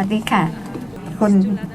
วัสดีค่ะ คุณ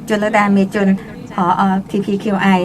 จุลดาเมจุลผอ TPQI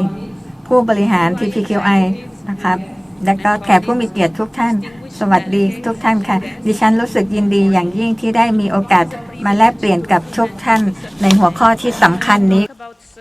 ผู้บริหาร TPQI นะครับและก็แขกผู้มีเกียรติทุกท่าน สวัสดีทุกท่านค่ะ ดิฉันรู้สึกยินดีอย่างยิ่งที่ได้มีโอกาสมาแลกเปลี่ยนกับทุกท่านในหัวข้อที่สำคัญนี้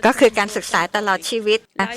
ก็คือการศึกษาตลอดชีวิตนะ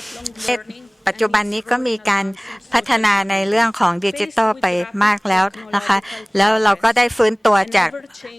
เช่นปัจจุบันนี้ก็มีการพัฒนาในเรื่องของดิจิทัลไปมากแล้วนะคะ แล้วเราก็ได้ฟื้นตัวจาก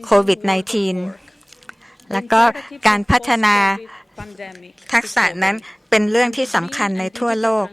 โควิด -19 แล้วก็การพัฒนาทักษะนั้นเป็นเรื่องที่สำคัญในทั่วโลก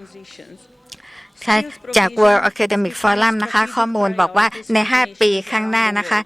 ใช่จาก World Academic Forum นะคะ ข้อมูลบอกว่าใน 5 ปีข้างหน้านะคะ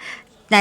ใน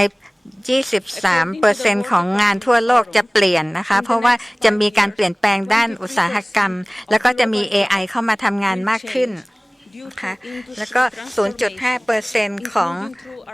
23%ของงานทั่วโลกจะเปลี่ยนนะคะ เพราะว่าจะมีการเปลี่ยนแปลงด้านอุตสาหกรรม แล้วก็จะมี AI เข้ามาทำงานมากขึ้นนะคะแล้วก็ 0.5%ของ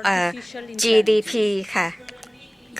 เอ่อ GDP ค่ะ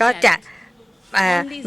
ก็จะ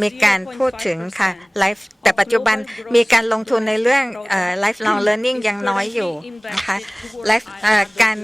มีการพูดถึงค่ะไลฟ์แต่ปัจจุบันมีการลงทุนในเรื่องไลฟ์ลองเลิร์นนิ่งยังน้อยอยู่นะคะไลฟ์การ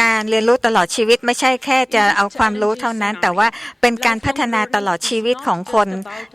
การเรียนรู้ตลอดชีวิตไม่ใช่แค่จะเอาความรู้เท่านั้น แต่ว่าเป็นการพัฒนาตลอดชีวิตของคน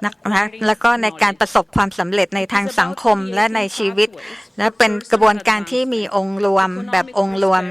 นะคะแล้วก็ในการประสบความสำเร็จในทางสังคมและในชีวิตและเป็นกระบวนการที่มีองค์รวมแบบองค์รวม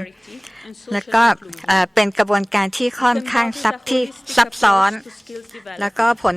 แล้วก็เอ่อเป็นกระบวนการที่ค่อนข้างซับที่ซับซ้อน แล้วก็ผล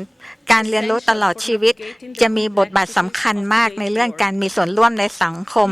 การเรียนรู้ตลอดชีวิต จะมีบทบาทสำคัญมากในเรื่องการมีส่วนร่วมในสังคม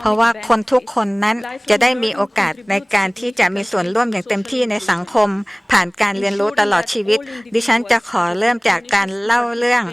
เพราะว่าคนทุกคนนั้นจะได้มีโอกาสในการที่จะมีส่วนร่วมอย่างเต็มที่ในสังคม ผ่านการเรียนรู้ตลอดชีวิต ดิฉันจะขอเริ่มจากการเล่าเรื่อง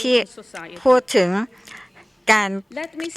ที่พูดถึงการ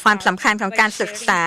ความสำคัญของการศึกษา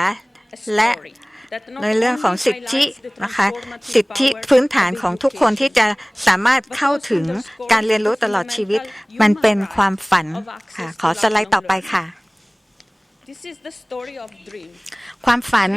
และ ในเรื่องของสิทธินะคะสิทธิพื้นฐานของทุกคนที่จะสามารถเข้าถึงการเรียนรู้ตลอดชีวิต มันเป็นความฝันค่ะขอสไลด์ต่อไปค่ะ ความฝัน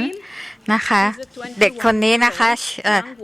นะคะ เด็กคนนี้นะคะ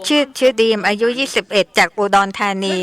ชื่อชื่อดีมอายุ 21 จากอุดรธานี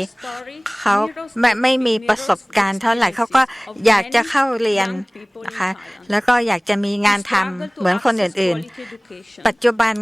เขาไม่ไม่มีประสบการณ์เท่าไหร่เขาก็อยากจะเข้าเรียนนะคะ แล้วก็อยากจะมีงานทำเหมือนคนอื่นๆ ปัจจุบัน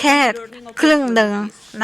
แค่ครึ่งหนึ่ง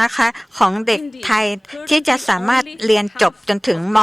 นะคะ ของเด็กไทยที่จะสามารถเรียนจบจนถึงม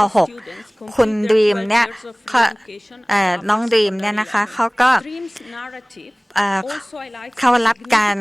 .6 คุณดีมเนี่ยน้องดีมเนี่ยนะคะเขาก็ เข้ารับการ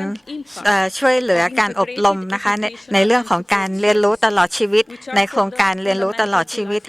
ช่วยเหลือการอบรมนะคะในในเรื่องของการเรียนรู้ตลอดชีวิต ในโครงการเรียนรู้ตลอดชีวิต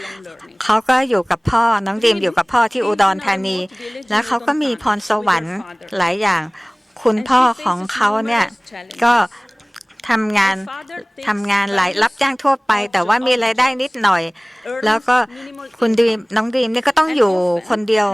เขาก็อยู่กับพ่อน้องดีมอยู่กับพ่อที่อุดรธานี แล้วเขาก็มีพรสวรรค์หลายอย่างคุณพ่อของเขาเนี่ยก็ ทำงานทำงานหลายรับจ้างทั่วไป แต่ว่ามีรายได้นิดหน่อย แล้วก็คุณดีมน้องดีมเนี่ยก็ต้องอยู่คนเดียว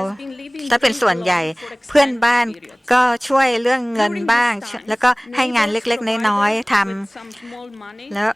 ถ้าเป็นส่วนใหญ่เพื่อนบ้านก็ช่วยเรื่องเงินบ้าง แล้วก็ให้งานเล็กๆน้อยๆทำแล้ว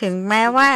ถึงแม้ว่า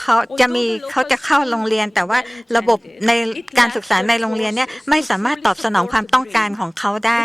เขาจะมีเขาจะเข้าโรงเรียน แต่ว่าระบบในการศึกษาในโรงเรียนเนี่ยไม่สามารถตอบสนองความต้องการของเขาได้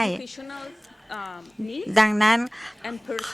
ดังนั้น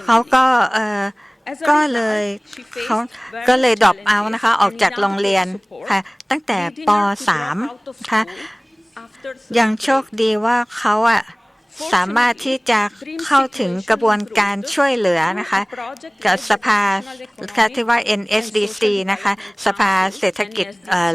เขาก็เอ่อก็เลยเขาก็เลยดรอปเอานะคะ ออกจากโรงเรียนค่ะ ตั้งแต่ป .3 ค่ะยังโชคดีว่าเขาอะ สามารถที่จะเข้าถึงกระบวนการช่วยเหลือนะคะกับสภาที่ว่า NSDC นะคะสภาเศรษฐกิจ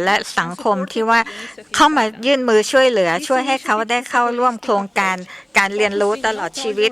และสังคมที่ว่าเข้ามายื่นมือช่วยเหลือ ช่วยให้เขาได้เข้าร่วมโครงการการเรียนรู้ตลอดชีวิต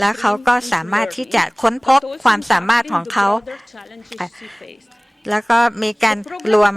แล้วเขาก็สามารถที่จะค้นพบความสามารถของเขา แล้วก็มีการรวม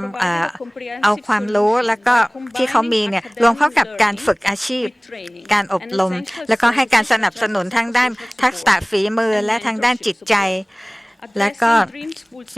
เอาความรู้แล้วก็ที่เขามีเนี่ยรวมเข้ากับการฝึกอาชีพ การอบรม แล้วก็ให้การสนับสนุนทั้งด้านทักษะฝีมือและทั้งด้านจิตใจและก็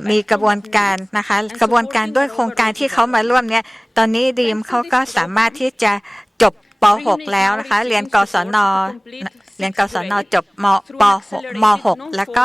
มีกระบวนการนะคะ กระบวนการด้วยโครงการที่เขามาร่วมเนี่ย ตอนนี้ดีมเขาก็สามารถที่จะจบป .6 แล้วนะคะ เรียนกศนเรียนกศนจบมป .6 ม .6 แล้วก็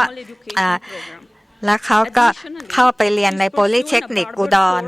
แล้วเขาก็เข้าไปเรียนในโพลิเทคนิคอุดร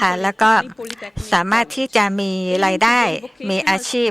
ค่ะแล้วก็สามารถที่จะมีรายได้มีอาชีพ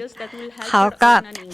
เขาก็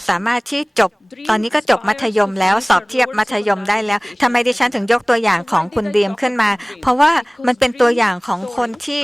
สามารถที่จบตอนนี้ก็จบมัธยมแล้วสอบเทียบมัธยมได้แล้วทำไมดิฉันถึงยกตัวอย่างของคุณเดียมขึ้นมา เพราะว่ามันเป็นตัวอย่างของคนที่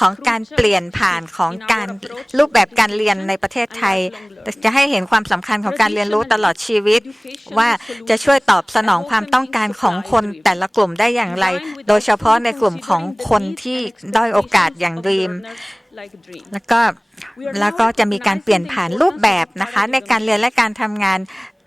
ของการเปลี่ยนผ่านของการรูปแบบการเรียนในประเทศไทย จะให้เห็นความสำคัญของการเรียนรู้ตลอดชีวิต ว่าจะช่วยตอบสนองความต้องการของคนแต่ละกลุ่มได้อย่างไร โดยเฉพาะในกลุ่มของคนที่ด้อยโอกาสอย่างดีมแล้วก็แล้วก็จะมีการเปลี่ยนผ่านรูปแบบนะคะ ในการเรียนและการทำงาน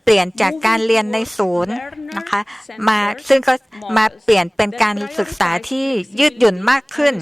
เปลี่ยนจากการเรียนในศูนย์นะคะมาซึ่งก็มาเปลี่ยนเป็นการศึกษาที่ยืดหยุ่นมากขึ้น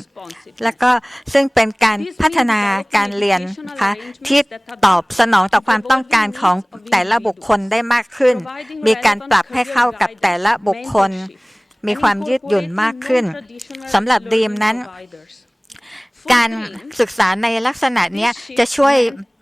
แล้วก็ซึ่งเป็นการพัฒนาการเรียนนะคะที่ตอบสนองต่อความต้องการของแต่ละบุคคลได้มากขึ้น มีการปรับให้เข้ากับแต่ละบุคคล มีความยืดหยุ่นมากขึ้นสำหรับดีมนั้น การศึกษาในลักษณะนี้จะช่วย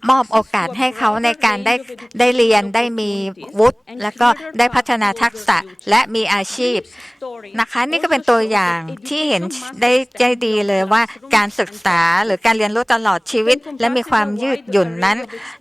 มอบโอกาสให้เขาในการได้ได้เรียนได้มีวุฒิแล้วก็ได้พัฒนาทักษะและมีอาชีพนะคะ นี่ก็เป็นตัวอย่างที่เห็นได้ใจดีเลยว่าการศึกษาหรือการเรียนรู้ตลอดชีวิต และมีความยืดหยุ่นนั้น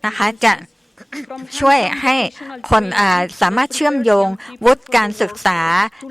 นะคะจะ ช่วยให้คนอ่าสามารถเชื่อมโยงวุฒิการศึกษา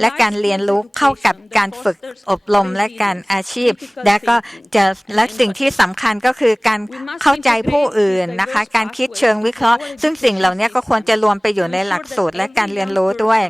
และการเรียนรู้เข้ากับการฝึกอบรมและการอาชีพ และก็จะและสิ่งที่สำคัญก็คือการเข้าใจผู้อื่นนะคะ การคิดเชิงวิเคราะห์ ซึ่งสิ่งเหล่านี้ก็ควรจะรวมไปอยู่ในหลักสูตรและการเรียนรู้ด้วย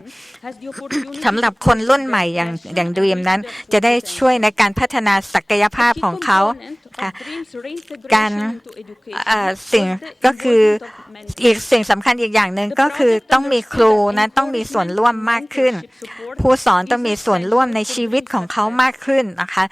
สำหรับคนรุ่นใหม่อย่างอย่างดีมนั้น จะได้ช่วยในการพัฒนาศักยภาพของเขา ค่ะการสิ่งก็คืออีกสิ่งสำคัญอีกอย่างหนึ่งก็คือต้องมีครูนั้นต้องมีส่วนร่วมมากขึ้น ผู้สอนต้องมีส่วนร่วมในชีวิตของเขามากขึ้นนะคะ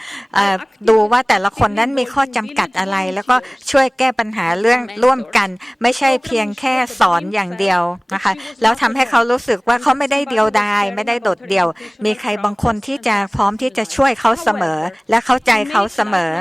ดูว่าแต่ละคนนั้นมีข้อจำกัดอะไร แล้วก็ช่วยแก้ปัญหาเรื่องร่วมกัน ไม่ใช่เพียงแค่สอนอย่างเดียวนะคะแล้วทำให้เขารู้สึกว่าเขาไม่ได้เดียวดายไม่ได้โดดเดี่ยว มีใครบางคนที่จะพร้อมที่จะช่วยเขาเสมอ และเข้าใจเขาเสมอ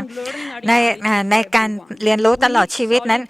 ในในการเรียนรู้ตลอดชีวิตนั้น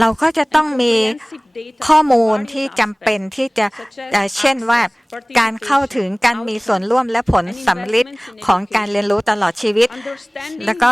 เราก็จะต้องมีข้อมูลที่จำเป็นที่จะเช่นว่าการเข้าถึงการมีส่วนร่วมและผลสำลิดของการเรียนรู้ตลอดชีวิต แล้วก็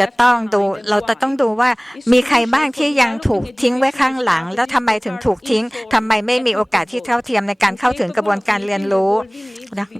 จะต้องดูเราจะต้องดูว่ามีใครบ้างที่ยังถูกทิ้งไว้ข้างหลัง แล้วทำไมถึงถูกทิ้งทำไมไม่มีโอกาสที่เท่าเทียมในการเข้าถึงกระบวนการเรียนรู้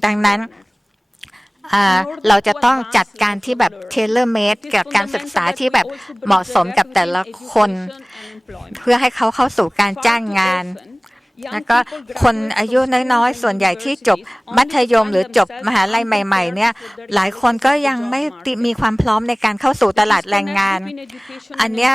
ดังนั้น เราจะต้องจัดการที่แบบเทเลเมดกับการศึกษาที่แบบเหมาะสมกับแต่ละคน เพื่อให้เขาเข้าสู่การจ้างงาน แล้วก็คนอายุน้อยๆ ส่วนใหญ่ที่จบมัธยมหรือจบมหาลัยใหม่ ๆ เนี่ย หลายคนก็ยังไม่มีความพร้อมในการเข้าสู่ตลาดแรงงาน อันนี้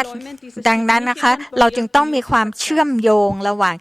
ดังนั้นนะคะ เราจึงต้องมีความเชื่อมโยงระหว่าง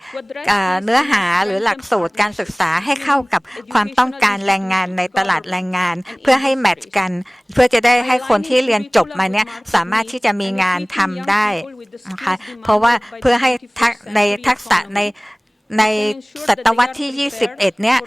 เนื้อหาหรือหลักสูตรการศึกษาให้เข้ากับความต้องการแรงงานในตลาดแรงงาน เพื่อให้แมทช์กัน เพื่อจะได้ให้คนที่เรียนจบมาเนี่ยสามารถที่จะมีงานทำได้นะคะเพราะว่าเพื่อให้ในทักษะใน ในศตวรรษที่ 21 เนี่ย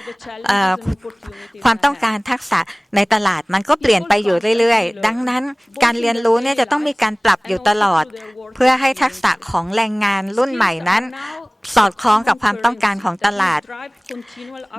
ความต้องการทักษะในตลาดมันก็เปลี่ยนไปอยู่เรื่อยๆ ดังนั้นการเรียนรู้เนี่ยจะต้องมีการปรับอยู่ตลอด เพื่อให้ทักษะของแรงงานรุ่นใหม่นั้น สอดคล้องกับความต้องการของตลาด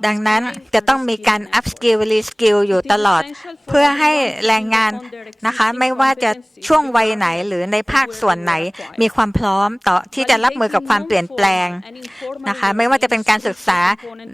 ดังนั้นจะต้องมีการ up skill re skill อยู่ตลอด เพื่อให้แรงงานนะคะ ไม่ว่าจะช่วงวัยไหนหรือในภาคส่วนไหน มีความพร้อมต่อที่จะรับมือกับความเปลี่ยนแปลงนะคะ ไม่ว่าจะเป็นการศึกษา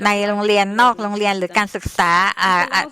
ในโรงเรียนนอกโรงเรียน หรือการศึกษา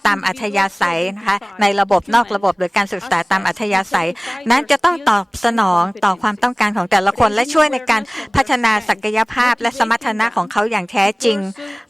ตามอัธยาศัยนะคะในระบบนอกระบบหรือการศึกษาตามอัธยาศัย นั้นจะต้องตอบสนองต่อความต้องการของแต่ละคนและช่วยในการพัฒนาศักยภาพและสมรรถนะของเขาอย่างแท้จริง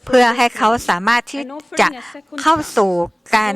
เพื่อให้เขาสามารถที่จะเข้าสู่การ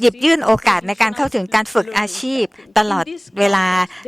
หยิบยื่นโอกาสในการเข้าถึงการฝึกอาชีพ ตลอดเวลา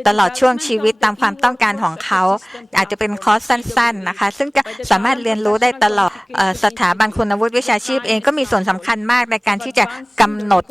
ตลอดช่วงชีวิตตามความต้องการของเขา อาจจะเป็นคอร์สสั้น ๆนะคะ ซึ่งจะสามารถเรียนรู้ได้ตลอดสถาบันคุณวุฒิวิชาชีพเองก็มีส่วนสำคัญมากในการที่จะกำหนด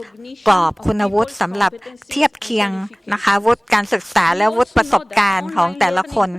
กรอบคุณวุฒิสำหรับเทียบเคียงนะคะวุฒิการศึกษาและวุฒิประสบการณ์ของแต่ละคน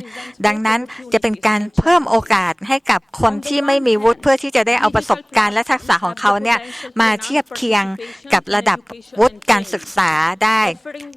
ดังนั้นจะเป็นการเพิ่มโอกาสให้กับคนที่ไม่มีวุฒิเพื่อที่จะได้เอาประสบการณ์และทักษะของเขาเนี่ยมาเทียบเคียงกับระดับวุฒิการศึกษาได้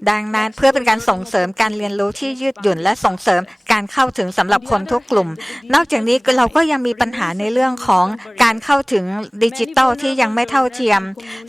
ดังนั้นเพื่อเป็นการส่งเสริมการเรียนรู้ที่ยืดหยุ่น และส่งเสริมการเข้าถึงสำหรับคนทุกกลุ่ม นอกจากนี้เราก็ยังมีปัญหาในเรื่องของการเข้าถึงดิจิทัลที่ยังไม่เท่าเทียม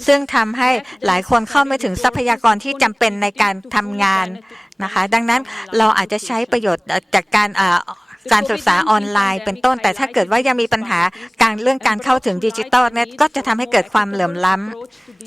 ซึ่งทำให้หลายคนเข้าไม่ถึงทรัพยากรที่จำเป็นในการทำงานนะคะ ดังนั้นเราอาจจะใช้ประโยชน์จากการ การศึกษาออนไลน์เป็นต้น แต่ถ้าเกิดว่ายังมีปัญหาการเรื่องการเข้าถึงดิจิทัลเนี่ยก็จะทำให้เกิดความเหลื่อมล้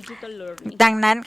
ำดังนั้น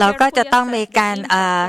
เราก็จะต้องมีการออ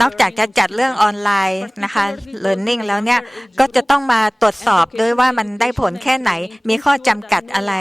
นอกจากจะจัดเรื่องออนไลน์นะคะ learning แล้วเนี่ยก็จะต้องมาตรวจสอบด้วยว่ามันได้ผลแค่ไหน มีข้อจำกัดอะไร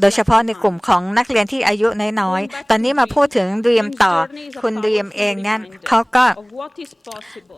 โดยเฉพาะในกลุ่มของนักเรียนที่อายุน้อยๆ ตอนนี้มาพูดถึงเรียมต่อคุณเรียมเองเนี่ยเขาก็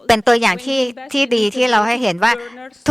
เป็นตัวอย่างที่ที่ดีที่เราให้เห็นว่า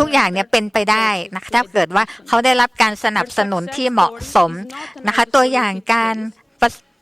ทุกอย่างเนี่ยเป็นไปได้นะคะถ้าเกิดว่าเขาได้รับการสนับสนุนที่เหมาะสมนะคะตัวอย่างการ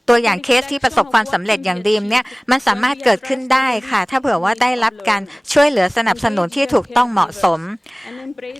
ตัวอย่างเคสที่ประสบความสำเร็จอย่างดีมเนี่ยมันสามารถเกิดขึ้นได้ค่ะ ถ้าเผื่อว่าได้รับการช่วยเหลือสนับสนุนที่ถูกต้องเหมาะสม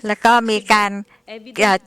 แล้วก็มีการ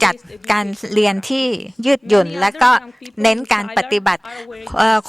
จัดการเรียนที่ยืดหยุ่น และก็เน้นการปฏิบัติ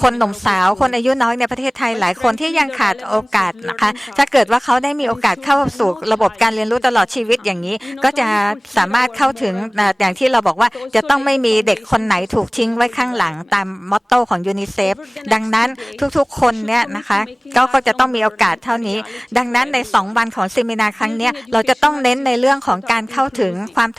คนหนุ่มสาวคนอายุน้อยในประเทศไทยหลายคนที่ยังขาดโอกาสนะคะถ้าเกิดว่าเขาได้มีโอกาสเข้าสู่ระบบการเรียนรู้ตลอดชีวิตอย่างนี้ ก็จะสามารถเข้าถึงอย่างที่เราบอกว่าจะต้องไม่มีเด็กคนไหนถูกทิ้งไว้ข้างหลังตามมอตโต้ของยูนิเซฟดังนั้นทุกๆคนเนี่ยนะคะก็จะต้องมีโอกาสเท่านี้ ดังนั้นใน 2 วันของเซมินาครั้งนี้เราจะต้องเน้นในเรื่องของการเข้าถึงความเ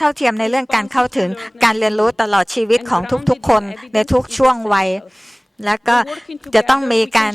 ท่าเทียมในเรื่องการเข้าถึงการเรียนรู้ตลอดชีวิตของทุกๆ คนในทุกช่วงวัยแล้วก็จะต้องมีการ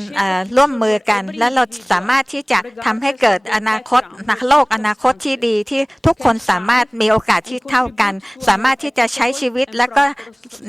ร่วมมือกัน และเราสามารถที่จะทำให้เกิดอนาคตนักโลกอนาคตที่ดีที่ทุกคนสามารถมีโอกาสที่เท่ากัน สามารถที่จะใช้ชีวิต และก็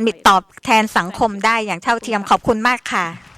มีตอบแทนสังคมได้อย่างเท่าเทียมขอบคุณมากค่ะ